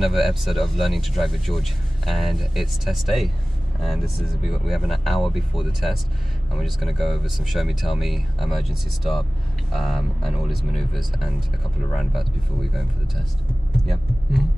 another episode of Learning to Drive with George, and it's test day. And this is we we have an hour before the test, and we're just going to go over some show me, tell me, emergency stop, um, and all his maneuvers, and a couple of roundabouts before we go in for the test. Yeah.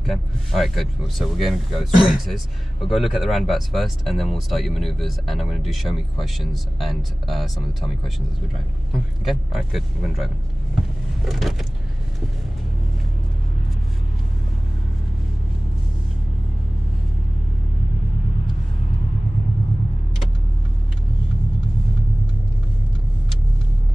Okay. All right. Good. So we're going to go straight to this. We'll go look at the roundabouts first, and then we'll start your maneuvers, and I'm going to do show me questions and uh, some of the tell me questions as we're driving. Okay. Okay. All right. Good. We're going to drive. in.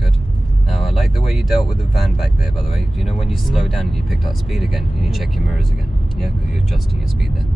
Good. Now, I like the way you dealt with the van back there, by the way. Do you know you slow down and you picked up speed again? and You check your mirrors again. Yeah, because you're adjusting your speed there.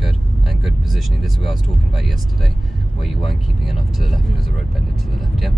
Good. And good positioning. This is what I was talking about yesterday, where you weren't keeping enough to the left because the road bended to the left, yeah?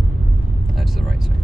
Uh, to the right, sorry.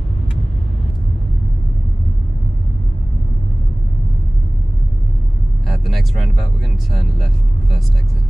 At the next roundabout, we're going to turn left first exit.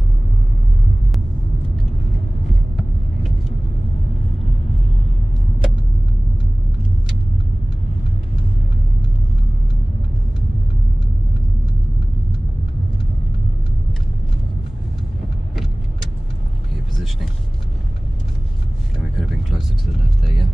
Your positioning. Okay, we could have been closer to the left there?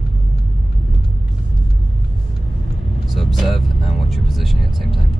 So observe and watch your positioning at the same time.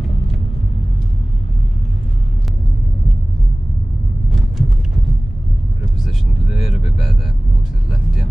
Could have positioned a little bit better there, more to the left, yeah?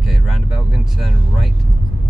Okay, roundabout, we're going to turn right,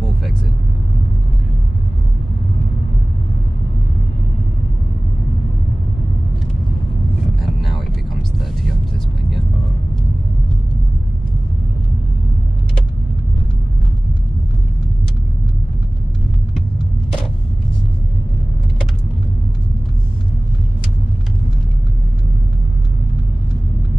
fourth exit. And now it becomes 30 up to this point, yeah?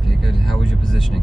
Okay, good. How was your positioning?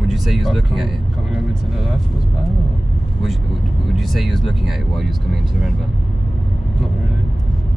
Would you say you was But looking com- at it? Coming over to the left was bad, or Would you, would, would you say you was looking at it while you was coming into the roundabout? not really?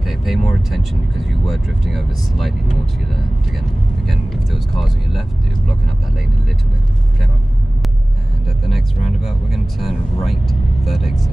Okay, pay more attention because you were drifting over slightly more to your left. Again, again, if there was cars on your left, you're blocking up that lane a little bit. Okay. And at the next roundabout, we're going to turn right, third exit.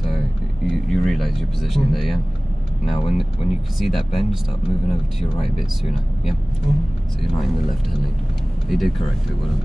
So you, you realise your positioning Mhm. there, yeah? Now, when when you can see that bend, you start moving over to your right a bit sooner, yeah? Mhm. So you're not in the left-hand lane. You did correct it, done.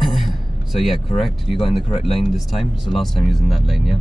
so yeah, correct. You got in the correct lane this time. So last time you was in that lane, yeah.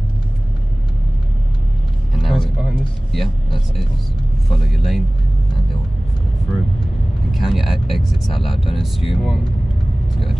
And now, behind this? yeah, that's it. Just follow your lane, and they'll follow through. And count your exits out loud. Don't assume. One. Good.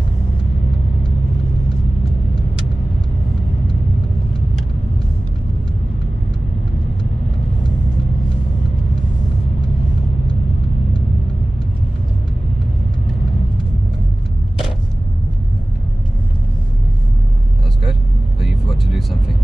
That was good, but you forgot to do something.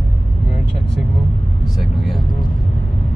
Mirror check signal. Signal, yeah. Signal.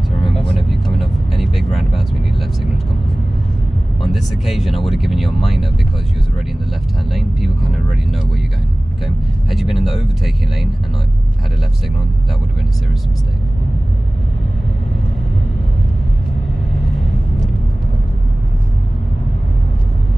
So remember, That's- whenever you're coming off any big roundabouts, we need left signal to come off. On this occasion, I would have given you a minor because you was already in the left-hand lane. People kind of already know where you're going. Okay. Had you been in the overtaking lane and not had a left signal, that would have been a serious mistake.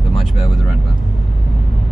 But much better with the roundabout.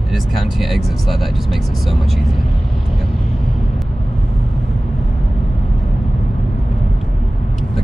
It is counting your exits like that just makes it so much easier. Yep.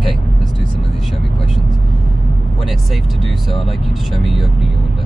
Okay, let's do some of these show me questions. What when it's safe to do so, I'd like you to show me you opening your window.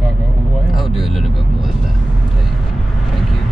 Do I go all the way? I'll do a little bit more than that. There you go. Thank you.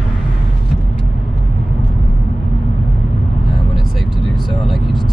And when it's safe to do so, I'd like you to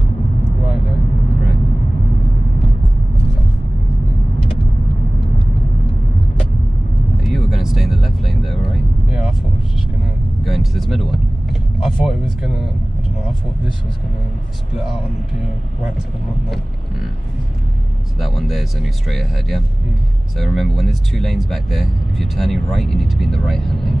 one there is only straight ahead, yeah? Mm. So remember, when there's two lanes back there, if you're turning right, you need to be in the right hand lane.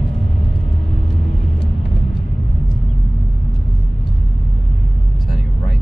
Turning right.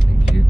Thank you.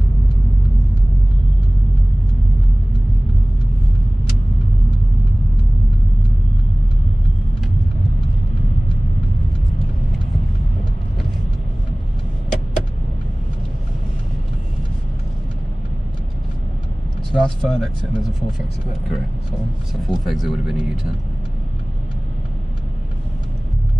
That's third exit and there's a fourth exit there. Correct. So, So fourth exit would have been a U-turn.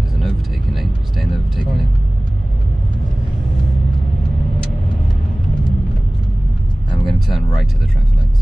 There's an overtaking lane. Stay in the overtaking Fine. lane. And we're going to turn right to the traffic lights.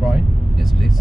right. Yes, please.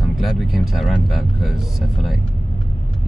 I'm glad we came to that roundabout because I feel like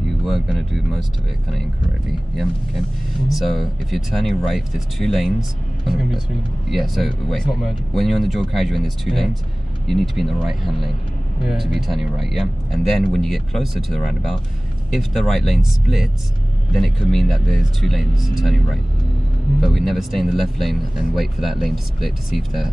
you were going to do most of it kind of incorrectly. Yeah, okay. Mhm. So if you're turning right, if there's two lanes. It's gonna be two. Yeah, so wait. It's not merging. When you're on the dual carriageway and there's two Yeah. lanes, you need to be in the right hand lane Yeah. to be turning right, yeah? And then when you get closer to the roundabout, if the right lane splits, then it could mean that there's two lanes turning right. Mhm. But we never stay in the left lane and wait for that lane to split to see if they're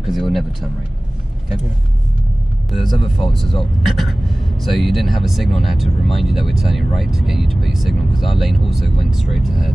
because it will never turn right. Okay. Yeah. There's other faults as well. so you didn't have a signal now to remind you that we're turning right to get you to put your signal because our lane also went straight ahead.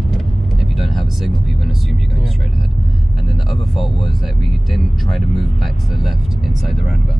If you don't have a signal, people to assume you're going Yeah. straight ahead. And then the other fault was that we didn't try to move back to the left inside the roundabout.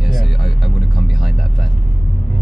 Yeah, so I, I would have come behind that van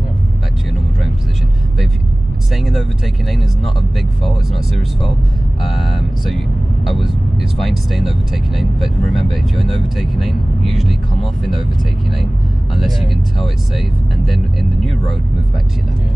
Yeah. back to your normal driving position. But if you, staying in the overtaking lane is not a big fault, it's not a serious fault. Um, so you, I was, it's fine to stay in the overtaking lane. But remember, if you're in the overtaking lane, usually come off in the overtaking lane unless you can tell it's safe, and then in the new road, move back to your left. Yeah.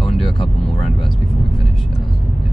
I want to do a couple more roundabouts before we finish. Uh, yeah.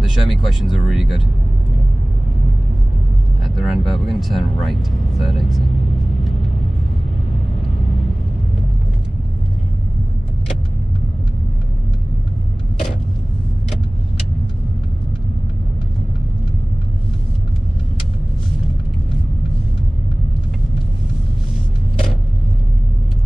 The show me questions are really good. The roundabout, we're going to turn right, third exit.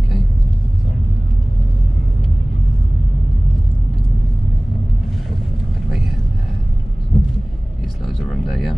Okay. Sorry. Wait, uh, there's loads of room there, yeah.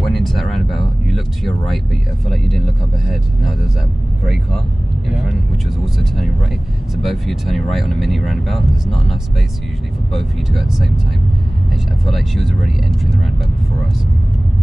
went into that roundabout, you looked to your right, but I feel like you didn't look up ahead. Now there's that grey car in Yeah. front, which was also turning right. So both of you turning right on a mini roundabout. There's not enough space usually for both of you to go at the same time. And I feel like she was already entering the roundabout before us.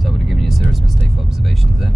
So I would have given you a serious mistake for observations there.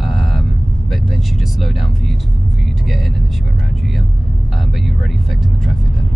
Um, but then she just slowed down for you to, for you to get in, and then she went around you, yeah. Um, but you were already affecting the traffic there.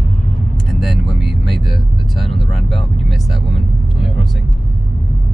And then when we made the, the turn on the roundabout, you missed that woman on Yeah. the crossing.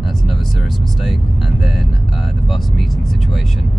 That's another serious mistake. And then uh, the bus meeting situation.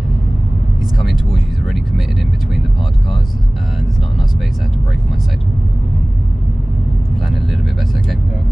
He's coming towards you. He's already committed in between the parked cars, uh, and there's not enough space. I had to brake on my side. Mm-hmm. Plan it a little bit better, okay? Yeah.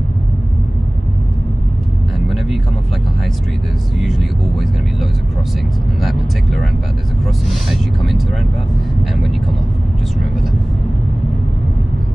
And whenever you come off like a high street, there's usually always going to be loads of crossings. And that particular roundabout, there's a crossing as you come into the roundabout and when you come off. Just remember that.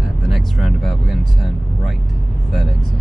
At the next roundabout, we're going to turn right, third exit.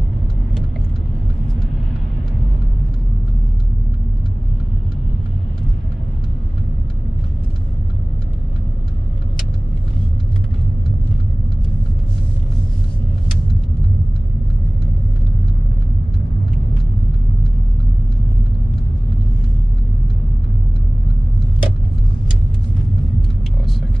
I was second.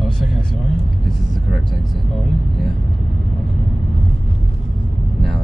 I was second, is it right? This is the correct exit. Oh, really? Yeah. Okay. Now,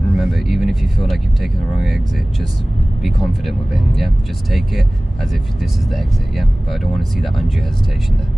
remember, even if you feel like you've taken the wrong exit, just be confident with it. Mhm. Yeah, just take it as if this is the exit. Yeah, but I don't want to see that undue hesitation there.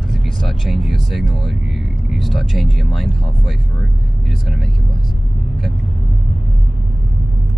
Because if you start changing your signal, or you you start changing your mind halfway through, you're just going to make it worse. Okay.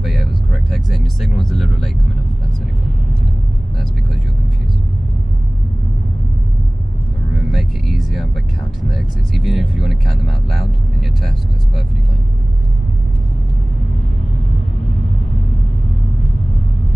But yeah, it was the correct exit, and your signal was a little late coming off. That's the only fault. That's because you're confused. But remember, make it easier by counting the exits. Even if you want to count them out loud in your test, that's perfectly fine.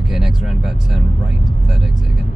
Okay, next roundabout, turn right, third exit again.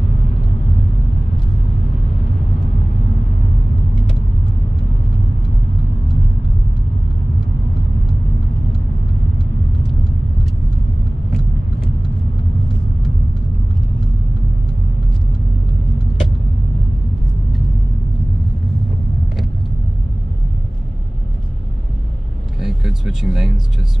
Switching lanes, just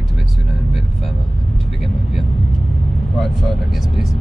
we're gonna brake a bit sooner and a bit further to begin with, yeah. Right, third. Yes, please.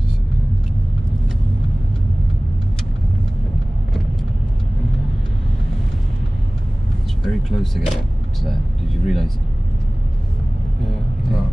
Just sit here. It's very close to get to there. Did you realise? Yeah. No.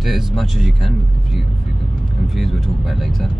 Do it as much as you can. If you if you're confused, we'll talk about it later.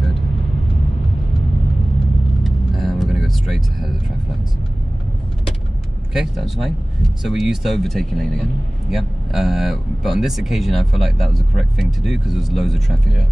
Good. And we're gonna go straight ahead traffic. Okay, that's fine. So we used the overtaking lane again. Yeah. Uh, but on this occasion, I feel like that was the correct thing to do because there was loads of traffic. Yeah.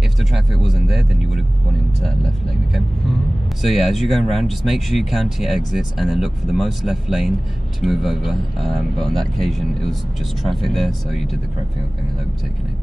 If the traffic wasn't there, then you would have gone into that left lane. Okay. Mhm. So yeah, as you're going around, just make sure you count your exits and then look for the most left lane to move over. Um, but on that occasion, it was just traffic there, so you did the correct thing of going and overtaking it.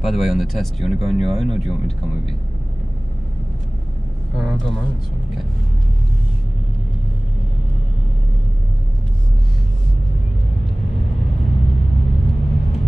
By the way, on the test, do you want to go on your own or do you want me to come with you? Uh, I don't know. It's fine. Okay.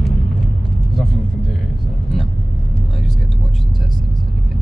There's nothing you can do, is there? No, I just get to watch the test. Okay.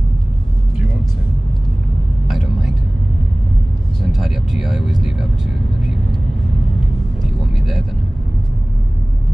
Do you want to? I don't mind. It's entirely up to you. I always leave it up to the people. If you want me there, then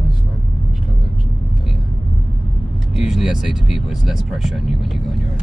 That's fine. Just go it. yeah. Usually, I say to people, it's less pressure on you when you go on your own.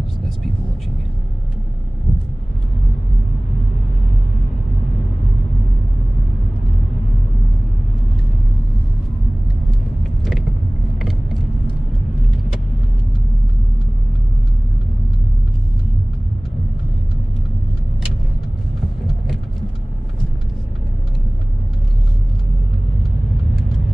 There's less people watching you.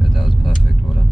Good, that was perfect. Well done.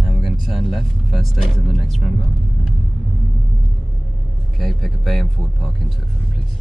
And we're going to turn left, first exit in the next roundabout. Okay, pick a bay and forward park into it for me, please.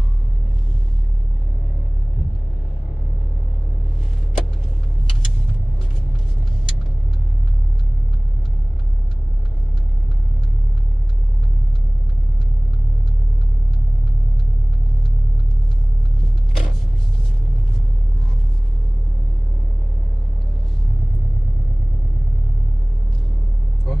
Okay.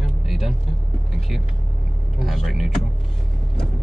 Yeah. Are you done? Yeah. Thank you. Handbrake neutral.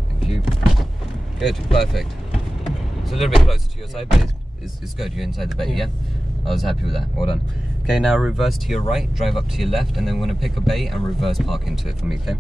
Thank you. Good, perfect. It's a little bit closer to your side, but it's, it's, it's good. You're inside the bay, yeah. Yeah. I was happy with that. Well done. Okay, now reverse to your right, drive up to your left, and then we're going to pick a bay and reverse park into it for me, okay?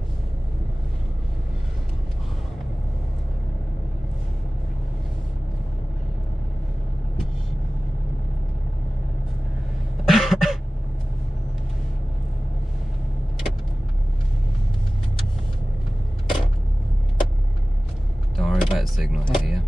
Don't worry about the signal here, yeah?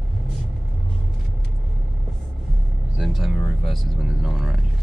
Time it reverses when there's no one around you.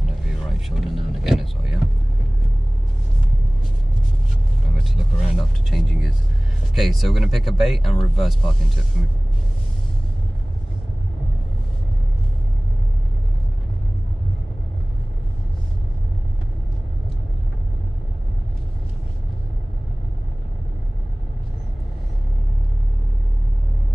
And over your right shoulder now and again as well, yeah? Remember to look around after changing gears. Okay, so we're gonna pick a bait and reverse park into it for me.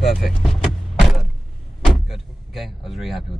Perfect. Well done. Good. Okay, I was really happy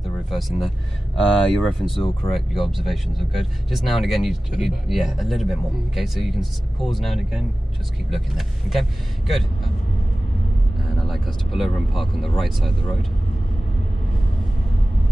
the there. Uh, your reference is all correct. Your observations are good. Just now and again, you, you yeah, a little bit more. Mm. Okay, so you can pause now and again. Just keep looking there. Okay, good. And I'd like us to pull over and park on the right side of the road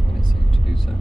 when it's safe to do so.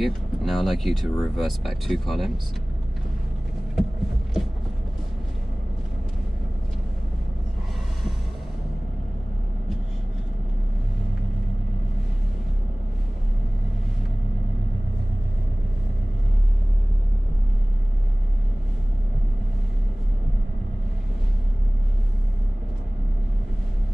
You. Now I'd like you to reverse back two columns.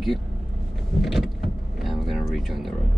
Thank you. And we're going to rejoin the road.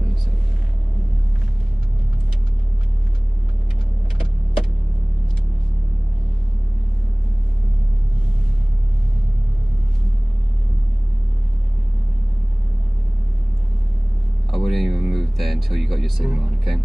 I wouldn't even move there until you got your signal on, okay?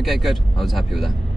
Okay, good. I was happy with that.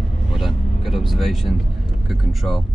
Good observation, good control.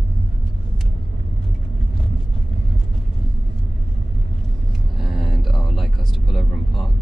And oh, I would like us to pull over and park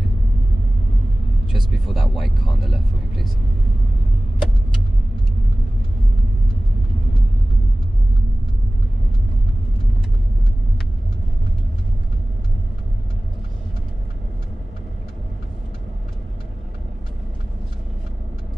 just before that white car on the left for me, please.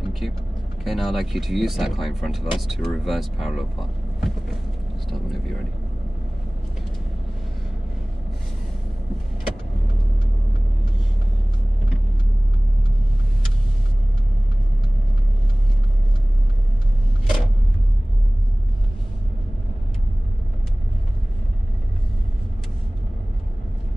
Thank you. Okay, now I'd like you to use that car in front of us to reverse parallel park. Start whenever you're ready.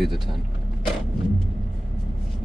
Do the turn.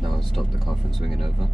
Now I'll stop the car from swinging over.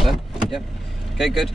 Done? Yep. Okay, good.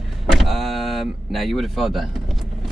Um, now you would have felt that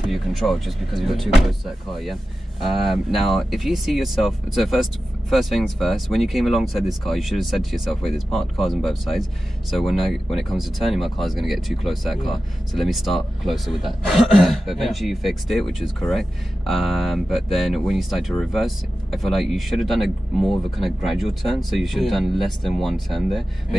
for your control just because you got too close to that car, yeah? Um, now, if you see yourself, so first, first things first, when you came alongside this car, you should have said to yourself, wait, there's parked cars on both sides. So when I, when it comes to turning, my car's going to get too close to that car. So let me start closer with that. but eventually you fixed it, which is correct. Um, but then when you start to reverse, I feel like you should have done a more of a kind of gradual turn. So you should have Yeah. done less than one turn there. But Yeah.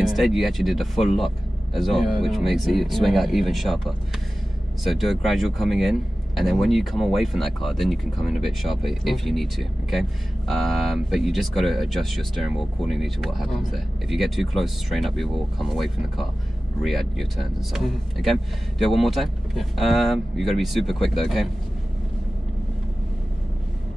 instead you actually did a full lock as well, Yeah, which know. makes it Yeah, swing out yeah, even sharper. So do a gradual coming in, and then when you come away from that car, then you can come in a bit sharper if you need to. Okay, um, but you just got to adjust your steering wheel accordingly to what happens Okay. there. If you get too close, strain up your wheel, come away from the car, re-add your turns and so on. Mhm. Okay, do it one more time. Yeah. Um, you got to be super quick though. Okay.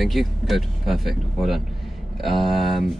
Thank you. Good. Perfect. Well done. Um,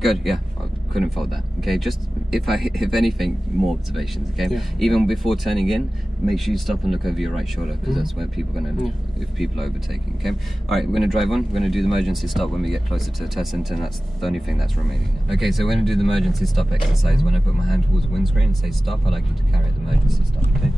good. Yeah. I couldn't fault that. Okay. Just if I, if anything, more observations. Okay. Yeah. Even before turning in, make sure you stop and look over your right shoulder because Mhm. that's where people are gonna, Yeah. if people are overtaking. Okay. All right. We're gonna drive on. We're gonna do the emergency stop when we get closer to the test center, and that's the only thing that's remaining. Okay. So we're gonna do the emergency stop exercise. When I put my hand towards the windscreen and say stop, I like you to carry out the emergency stop. Okay.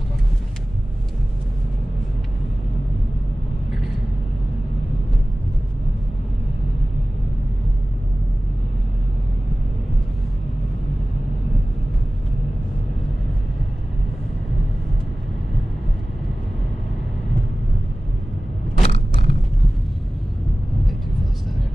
Bit too fast there.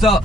Stop!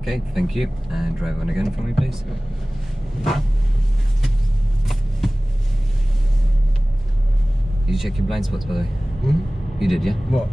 Okay, thank you. And drive on again for me, please. Did you check your blind spots, by the way? Hmm? You did, yeah? What?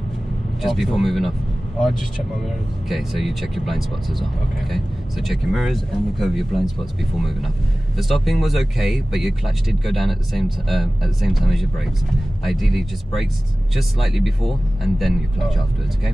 Just After- before moving off. I just checked my mirrors. Okay, so you check your blind spots as well. Okay. Okay. So check your mirrors and look over your blind spots before moving off. The stopping was okay, but your clutch did go down at the same um, at the same time as your brakes. Ideally, just brakes just slightly before and then your clutch Oh. afterwards. Okay.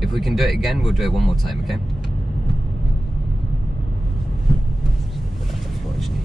If we can do it again, we'll do it one more time. Okay. Unfortunately.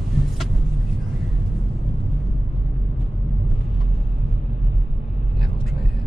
Yeah, we'll try it here.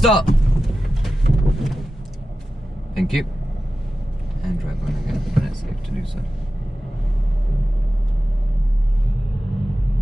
Stop! Thank you. And drive on again when it's safe to do so.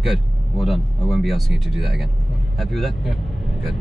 Good. Well done. I won't be asking you to do that again. Happy with that? Yeah. Good.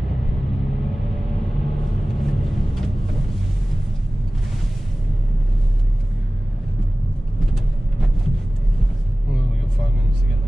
Well, we got five minutes together.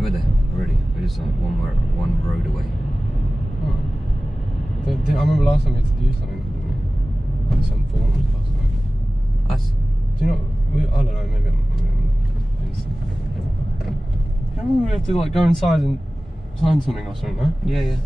We're there already. We're just like one wor- one road away. Oh. I remember last time we had to do something, didn't we? Like some forms last time. Us? Do you know? We, I don't know. Maybe I'm. Maybe I'm doing. You remember we have to like go inside and sign something or something, no? Yeah, yeah.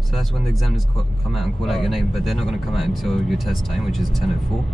So that's when the examiners come out and call out your Oh. name, but they're not going to come out until your test time, which is 10.04.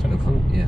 Ten They'll oh come- four. Yeah.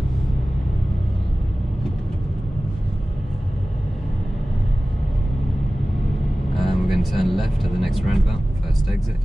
Um, we're going to turn left at the next roundabout, first exit.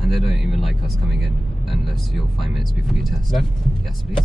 And they don't even like us coming in unless you're five minutes before your test. Left. Yes, please.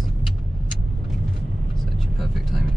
Such perfect timing.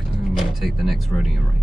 Okay, and take the next road on your right.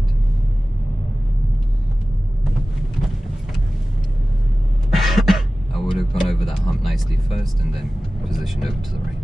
I would have gone over that hump nicely first and then positioned over to the right.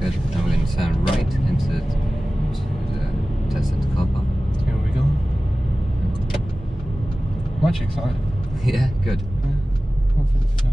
Good. Now we're going to turn right into the, into the test center car park. Here we go. Much excited. Yeah, good. Yeah. Confident to go.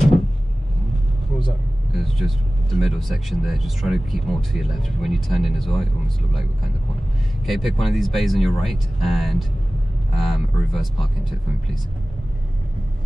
Done. What was that? It's just the middle section there. Just try to keep more to your left. When you turn in as well, it almost look like we're kind of corner. Okay, pick one of these bays on your right and um, reverse park into it for me, please.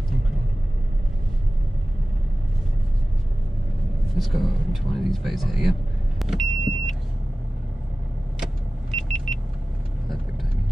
Okay. Let's go into one of these bays here, yeah? Perfect timing.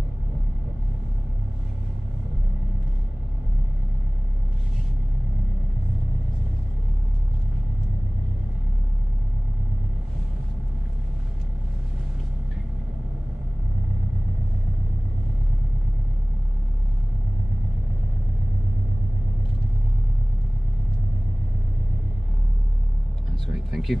That's great, thank you.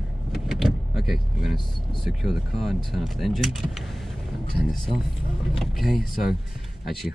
Okay, I'm going to secure the car and turn off the engine. Turn this off. Okay, so actually,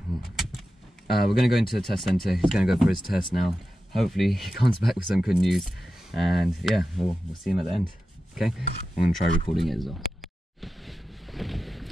uh, we're going to go into the test center. He's going to go for his test now. Hopefully, he comes back with some good news. And yeah, we'll, we'll see him at the end. Okay, I'm to try recording it as well.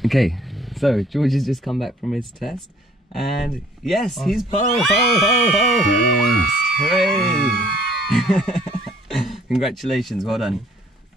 Okay, so George has just come back from his test. And yes, he's passed. Ho, ho, ho. Hooray! Congratulations, well done.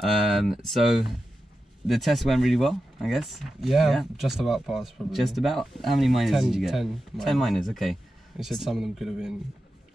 Um, so the test went really well, I guess. Yeah, Yeah. just about passed probably. Just about. How many minors ten, did you get? Ten. Ten minors. Okay. They said some of them could have been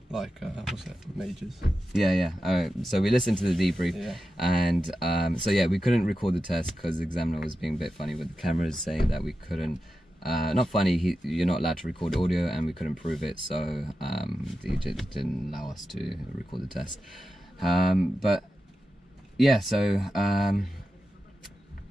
like uh, what's it, majors. Yeah, yeah. All right. So we listened to the debrief, Yeah. and um, so yeah, we couldn't record the test because the examiner was being a bit funny with the cameras, saying that we couldn't. Uh, not funny. He, you're not allowed to record audio, and we couldn't prove it, so um, he just didn't allow us to record the test. Um, but yeah, so um,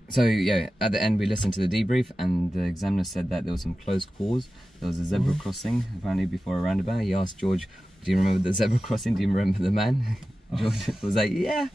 so yeah, at the end we listened to the debrief, and the examiner said that there was some close calls. There was a zebra crossing apparently before a roundabout. He asked George, "Do you remember the zebra crossing? Do you remember the man?" George was like, "Yeah,"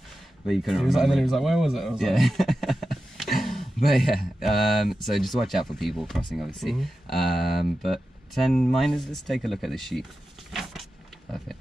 but you couldn't He was, remember. and then he was like, "Where was it?" I was yeah. like, but yeah, um, so just watch out for people crossing, obviously. Mhm. Um, but ten minors. Let's take a look at the sheet. Perfect.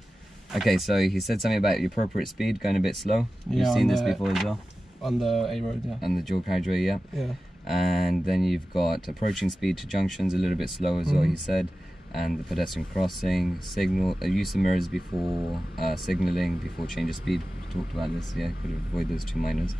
Okay, so he said something about the appropriate speed, going a bit slow. You've Yeah, seen this the- before as well, on the A road. Yeah. and the dual carriageway, yeah. Yeah. And then you've got approaching speed to junctions a little bit slow as well. He Mhm. said, and the pedestrian crossing, signal, uh, use of mirrors before uh, signaling, before change of speed. We talked about this, yeah. Could avoid those two minors.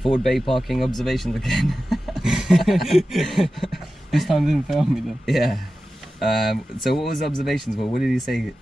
Forward bay parking observations again. This time didn't fail me though. Yeah. Um, so what was observations? Well, what did he say?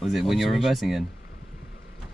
Was it when you're Observation. reversing in?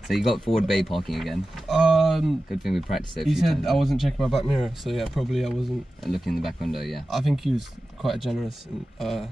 So you got forward bay parking again. Um, Good thing we practiced it. He said times. I wasn't checking my back mirror, so yeah, probably I wasn't. And Looking in the back window, yeah. I think he was quite generous. Uh,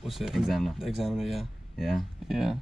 what's it? Examiner. Examiner, yeah. Yeah. Yeah.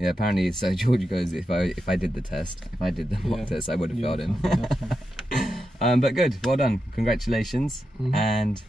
Yeah, apparently, so George goes, if I if I did the test, if I did the mock Yeah. test, I would have You failed him. would have failed, um, but good, well done, congratulations, Mhm. and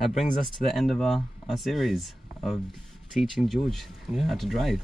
that brings us to the end of our, our series of teaching George Yeah. how to drive.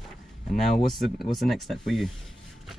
And now, what's the what's the next step for you?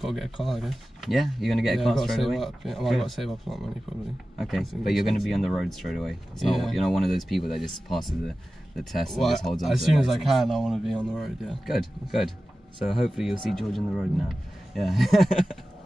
Gotta get a car, I guess. Yeah, you're gonna get yeah, a car I've got to straight save away. Up. Yeah, well, I've got to save up a lot of money probably. Okay, but you're going to be on the road straight away. It's not, Yeah. You're not one of those people that just passes the, the test Well, and just holds on as soon as I can, I want to be on the road. Yeah. Good, good. So hopefully you'll see George on the road now. Yeah.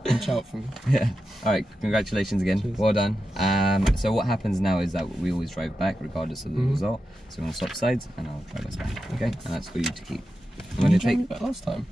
Watch out for me. yeah. All right. Congratulations again. Cheers. Well done. Um, so what happens now is that we always drive back regardless of the Mhm. result. So we're gonna swap sides and I'll drive us back. Okay. And that's for you to keep. I'm going to take back last time.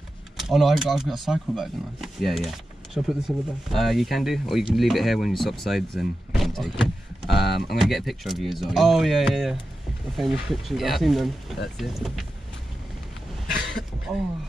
Oh no, I've got, I've got a cycle bag, didn't I? Yeah, yeah. Shall I put this in the bag? Uh, you can do, or you can leave it here when you swap sides and take okay. it. Um, I'm going to get a picture of you as well. Oh yeah, yeah, yeah. The famous pictures, yep. I've seen them. That's it. oh.